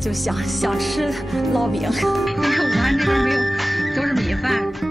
就想想吃烙饼。但是武汉这边没有，都是米饭。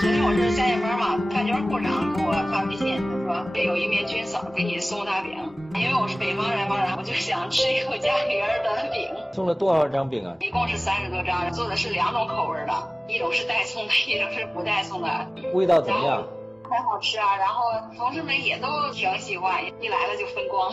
是下夜班嘛，饭局部长给我发微信，他说有一名军嫂给你送大饼，因为我是北方人嘛，然后我就想吃一口家里边的饼。送了多少张饼啊？一共是三十多张，做的是两种口味的，一种是带葱的，一种是不带葱的。味道怎么样？很好吃啊，然后同事们也都挺喜欢，一来了就分光。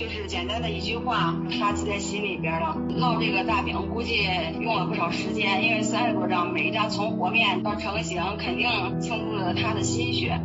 就是简单的一句话，杀记在心里边了。烙这个大饼估计用了不少时间，因为三十多张，每一张从和面到成型，肯定倾注了他的心血。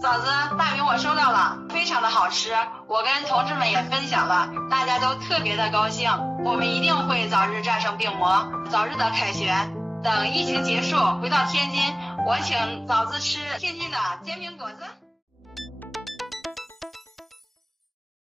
嫂子，大饼我收到了，非常的好吃，我跟同志们也分享了，大家都特别的高兴。我们一定会早日战胜病魔，早日的凯旋。等疫情结束，回到天津，我请嫂子吃天津的煎饼果子。